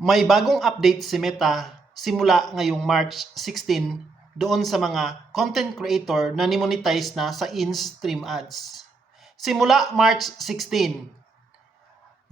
May bagong update si Meta simula ngayong March 16 doon sa mga content creator na nimonetize na sa in-stream ads. Simula March 16,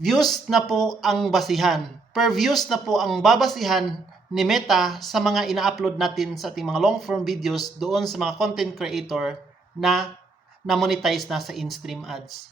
views na po ang basihan. Per views na po ang babasihan ni Meta sa mga ina-upload natin sa ating mga long-form videos doon sa mga content creator na na-monetize na sa in-stream ads.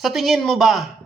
Sa tingin mo ba,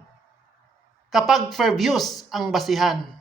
kapag per views ang basihan,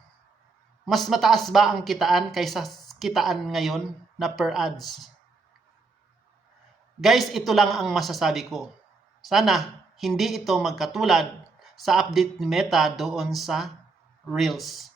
mas mataas ba ang kitaan kaysa kitaan ngayon na per ads? Guys, ito lang ang masasabi ko. Sana hindi ito magkatulad sa update ni Meta doon sa Reels.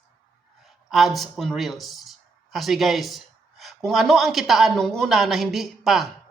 Ads on Reels. Kasi guys, kung ano ang kitaan nung una na hindi pa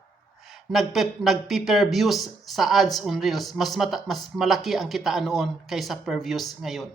nagpe, nagpi-per views sa ads on Reels, mas mata, mas malaki ang kitaan noon kaysa per views ngayon.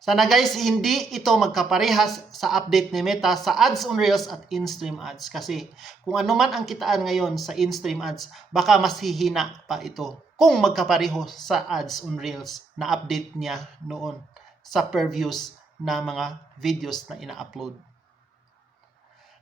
Sana guys, hindi ito magkaparehas sa update ni Meta sa ads on Reels at in-stream ads. Kasi kung ano man ang kitaan ngayon sa in-stream ads, baka mas hihina pa ito kung magkapareho sa ads on Reels na update niya noon sa per views na mga videos na ina-upload.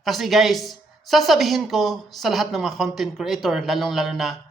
Kasi guys, sasabihin ko sa lahat ng mga content creator, lalong-lalo na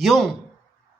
yung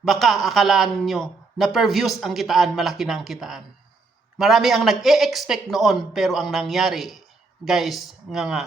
baka akalaan nyo na per views ang kitaan, malaki na ang kitaan. Marami ang nag-e-expect noon pero ang nangyari, guys, nga nga,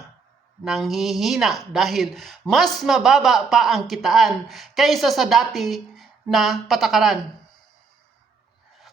nanghihina dahil mas mababa pa ang kitaan kaysa sa dati na patakaran.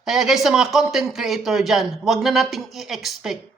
Kaya guys, sa mga content creator dyan, wag na nating i-expect.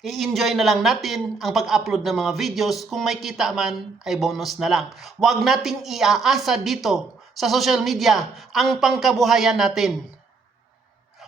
I-enjoy na lang natin ang pag-upload ng mga videos. Kung may kita man, ay bonus na lang. Wag nating iaasa dito sa social media ang pangkabuhayan natin.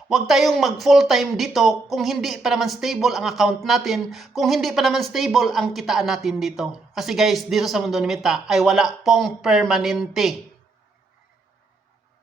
Huwag tayong mag full time dito kung hindi pa naman stable ang account natin, kung hindi pa naman stable ang kitaan natin dito. Kasi guys, dito sa mundo ni Meta ay wala pong permanente.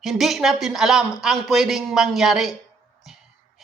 Hindi natin alam ang pwedeng mangyari.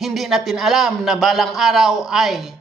Hindi natin alam na balang araw ay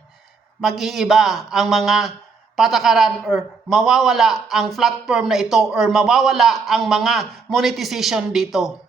mag-iiba ang mga patakaran or mawawala ang platform na ito or mawawala ang mga monetization dito.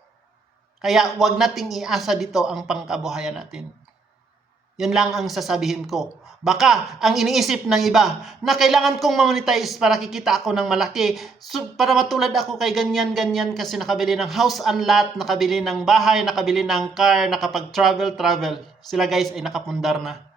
Kaya wag nating iasa dito ang pangkabuhayan natin. Yun lang ang sasabihin ko. Baka ang iniisip ng iba na kailangan kong monetize para kikita ako ng malaki. So, para matulad ako kay ganyan-ganyan kasi nakabili ng house and lot, nakabili ng bahay, nakabili ng car, nakapag-travel, travel. Sila guys ay nakapundar na.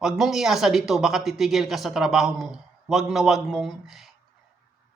Huwag mong iasa dito, baka titigil ka sa trabaho mo. Huwag na huwag mong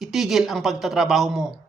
itigil ang pagtatrabaho mo.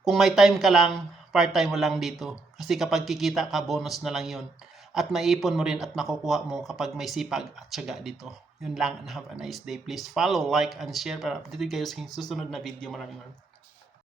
Kung may time ka lang, part-time mo lang dito. Kasi kapag kikita ka, bonus na lang yun. At maipon mo rin at makukuha mo kapag may sipag at syaga dito. Yun lang and have a nice day. Please follow, like, and share para updated kayo sa susunod na video. Maraming maraming.